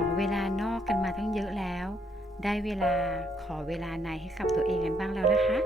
อเวลานอกกันมาตั้งเยอะแล้ว ได้เวลาขอเวลาในให้กับตัวเองกันบ้างแล้วนะคะ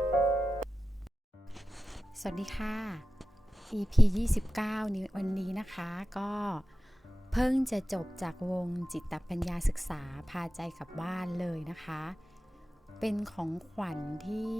สวัสดีค่ะ EP 29นี้วันนี้นะคะก็เพิ่งจะจบจากวงจิตปัญญาศึกษาพาใจกลับบ้านเลยนะคะ เป็นของขวัญที่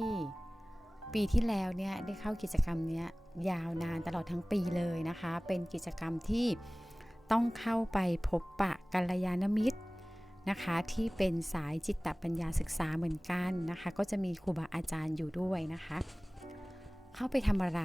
ปีที่แล้วเนี่ยได้เข้ากิจกรรมเนี้ยยาวนานตลอดทั้งปีเลยนะคะ เป็นกิจกรรมที่ ต้องเข้าไปพบปะกัลยาณมิตรนะคะที่เป็นสายจิตปัญญาศึกษาเหมือนกันนะคะ ก็จะมีครูบาอาจารย์อยู่ด้วยนะคะ เข้าไปทำอะไร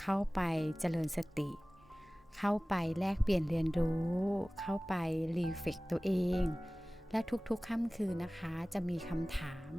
เข้าไปเจริญสติ เข้าไปแลกเปลี่ยนเรียนรู้ เข้าไปรีเฟกตัวเอง และทุกๆค่ำคืนนะคะ จะมีคำถาม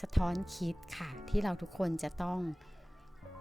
สะท้อนคิดค่ะ ที่เราทุกคนจะต้อง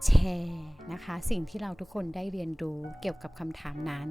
แชร์นะคะ สิ่งที่เราทุกคนได้เรียนรู้เกี่ยวกับคำถามนั้น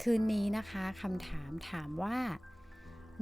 คืนนี้นะคะคำถามถามว่า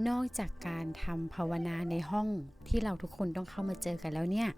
นอกจากการทำภาวนาในห้องที่เราทุกคนต้องเข้ามาเจอกันแล้วเนี่ย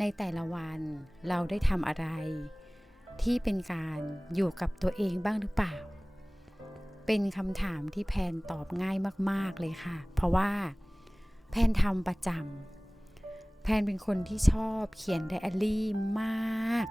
ในแต่ละวันเราได้ทำอะไร ที่เป็นการอยู่กับตัวเองบ้างหรือเปล่า เป็นคำถามที่แพนตอบง่ายมาก ๆเลยค่ะ เพราะว่าแพนทำประจำ พนเป็นคนที่ชอบเขียนไดอารี่มาก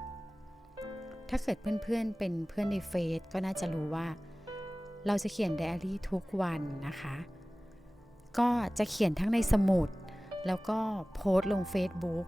ถ้าเกิดเพื่อนๆเป็นเพื่อนในเฟซก็น่าจะรู้ว่า เราจะเขียนไดอารี่ทุกวันนะคะ ก็จะเขียนทั้งในสมุด แล้วก็โพสต์ลง Facebook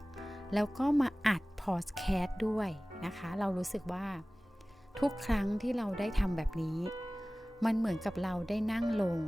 แล้วก็มาอัดพอดแคสต์ด้วยนะคะ เรารู้สึกว่าทุกครั้งที่เราได้ทำแบบนี้ มันเหมือนกับเราได้นั่งลง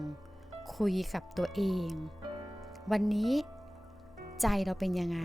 คุยกับตัวเอง วันนี้ ใจเราเป็นยังไง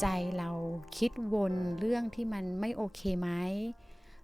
ใจเราคิดวนเรื่องที่มันไม่โอเคไหม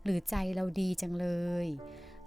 หรือใจเราดีจังเลย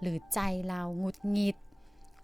หรือใจเราหงุดหงิด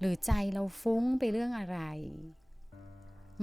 หรือใจเราฟุ้งไปเรื่องอะไร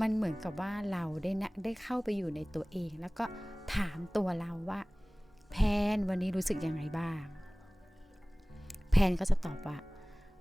มันเหมือนกับว่าเราได้นะได้เข้าไปอยู่ในตัวเอง แล้วก็ถามตัวเราว่า แพนวันนี้รู้สึกยังไงบ้าง แพนก็จะตอบว่า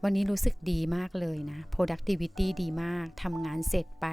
วันนี้รู้สึกดีมากเลยนะ productivity ดีมาก ทำงานเสร็จไป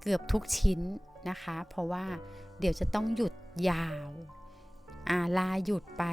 เกือบทุกชิ้นนะคะ เพราะว่าเดี๋ยวจะต้องหยุดยาวอาลาหยุดไป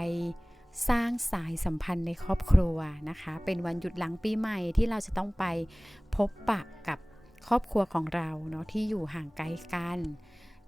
สร้างสายสัมพันธ์ในครอบครัวนะคะ เป็นวันหยุดหลังปีใหม่ที่เราจะต้องไปพบปะกับครอบครัวของเราเนาะที่อยู่ห่างไกลกัน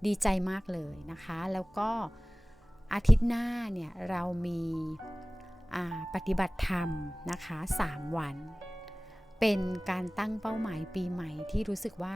ดีใจมากเลยนะคะ แล้วก็อาทิตย์หน้าเนี่ยเรามีปฏิบัติธรรมนะคะ 3 วัน เป็นการตั้งเป้าหมายปีใหม่ที่รู้สึกว่า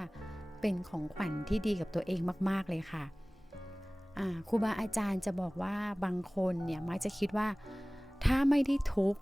เป็นของขวัญที่ดีกับตัวเองมาก ๆ เลยค่ะครูบาอาจารย์จะบอกว่าบางคนเนี่ยมักจะคิดว่า ถ้าไม่ได้ทุกข์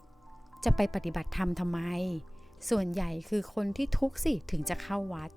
จะไปปฏิบัติธรรมทำไม ส่วนใหญ่คือคนที่ทุกข์สิถึงจะเข้าวัด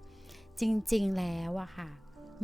จริง ๆ แล้วอะค่ะ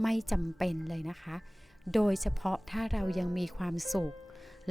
ไม่จำเป็นเลยนะคะ โดยเฉพาะถ้าเรายังมีความสุข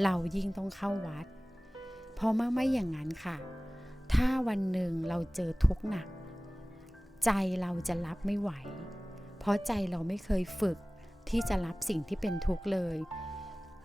เรายิ่งต้องเข้าวัด เพราะมื่อไม่อย่างนั้นค่ะ ถ้าวันหนึ่งเราเจอทุกข์หนัก ใจเราจะรับไม่ไหว เพราะใจเราไม่เคยฝึกที่จะรับสิ่งที่เป็นทุกข์เลย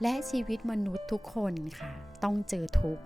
และชีวิตมนุษย์ทุกคนค่ะ ต้องเจอทุกข์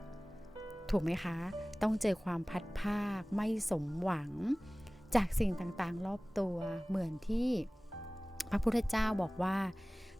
ถูกไหมคะ ต้องเจอความพัดภาคไม่สมหวัง จากสิ่งต่างๆ รอบตัวเหมือนที่พระพุทธเจ้าบอกว่า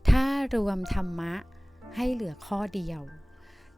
ถ้ารวมธรรมะให้เหลือข้อเดียว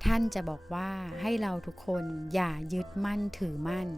ท่านจะบอกว่าให้เราทุกคนอย่ายึดมั่นถือมั่น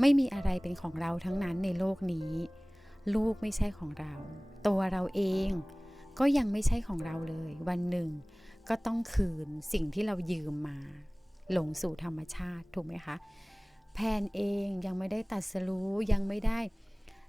ไม่มีอะไรเป็นของเราทั้งนั้นในโลกนี้ ลูกไม่ใช่ของเรา ตัวเราเองก็ยังไม่ใช่ของเราเลย วันหนึ่งก็ต้องคืนสิ่งที่เรายืมมา หลงสู่ธรรมชาติถูกไหมคะ แพนเองยังไม่ได้ตัดสรู้ยังไม่ได้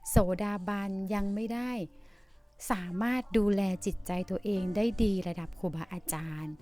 โสดาบันยังไม่ได้ สามารถดูแลจิตใจตัวเองได้ดีระดับครูบาอาจารย์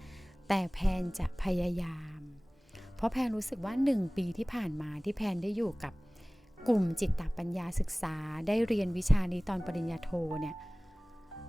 แต่แพนจะพยายาม เพราะแพนรู้สึกว่าหนึ่งปีที่ผ่านมาที่แพนได้อยู่กับ กลุ่มจิตตปัญญาศึกษาได้เรียนวิชานี้ตอนปริญญาโทเนี่ย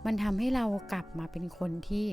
มันทำให้เรากลับมาเป็นคนที่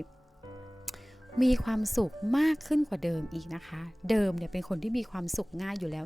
มีความสุขมากขึ้นกว่าเดิมอีกนะคะ เดิมเนี่ยเป็นคนที่มีความสุขง่ายอยู่แล้ว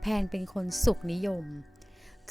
แพนเป็นคนสุขนิยม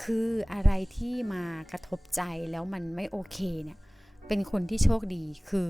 คืออะไรที่มากระทบใจแล้วมันไม่โอเคเนี่ย เป็นคนที่โชคดี คือ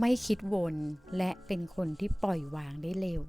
ไม่คิดวนและเป็นคนที่ปล่อยวางได้เร็ว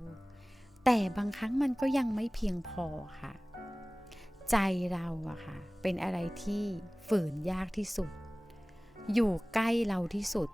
แต่บางครั้งมันก็ยังไม่เพียงพอค่ะ ใจเราอะค่ะเป็นอะไรที่ฝืนยากที่สุด อยู่ใกล้เราที่สุด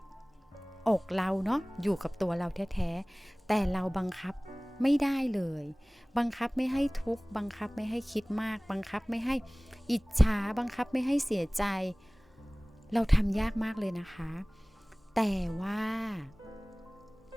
อกเราเนาะอยู่กับตัวเราแท้ๆแต่เราบังคับไม่ได้เลย บังคับไม่ให้ทุกข์บังคับไม่ให้คิดมาก บังคับไม่ให้อิจฉาบังคับไม่ให้เสียใจ เราทำยากมากเลยนะคะ แต่ว่า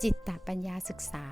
จิตตปัญญาศึกษา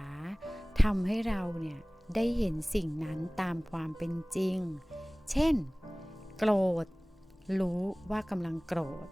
ทำให้เราเนี่ยได้เห็นสิ่งนั้นตามความเป็นจริง เช่น โกรธ รู้ว่ากำลังโกรธ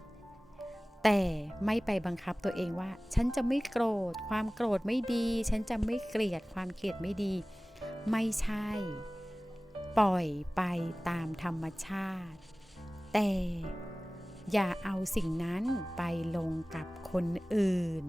แต่ไม่ไปบังคับตัวเองว่า ฉันจะไม่โกรธ ความโกรธไม่ดี ฉันจะไม่เกลียด ความเกลียดไม่ดี ไม่ใช่ ปล่อยไปตามธรรมชาติ แต่อย่าเอาสิ่งนั้นไปลงกับคนอื่น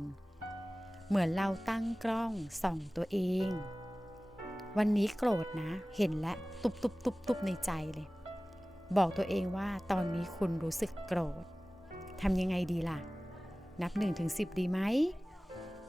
เหมือนเราตั้งกล้องส่องตัวเอง วันนี้โกรธนะ เห็นและตุบตุบตุบตุบในใจเลย บอกตัวเองว่าตอนนี้คุณรู้สึกโกรธทำยังไงดีล่ะ นับ1ถึง10ดีไหม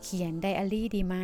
เขียนไดอารี่ดีไหม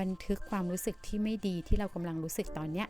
บันทึกความรู้สึกที่ไม่ดีที่เรากำลังรู้สึกตอนเนี้ย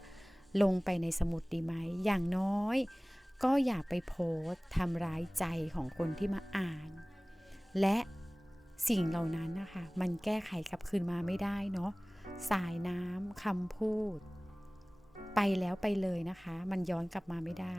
ลงไปในสมุดดีไหม อย่างน้อย ก็อย่าไปโพสทำร้ายใจของคนที่มาอ่าน และสิ่งเหล่านั้นนะคะ มันแก้ไขกลับคืนมาไม่ได้เนาะสายน้ำคำพูด ไปแล้วไปเลยนะคะ มันย้อนกลับมาไม่ได้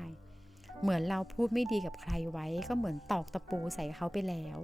เหมือนเราพูดไม่ดีกับใครไว้ ก็เหมือนตอกตะปูใส่เขาไปแล้ว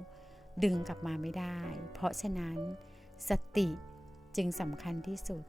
ดึงกลับมาไม่ได้ เพราะฉะนั้น สติจึงสำคัญที่สุด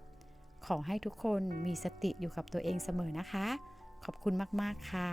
ขอให้ทุกคนมีสติอยู่กับตัวเองเสมอนะคะ ขอบคุณมาก ๆ ค่ะ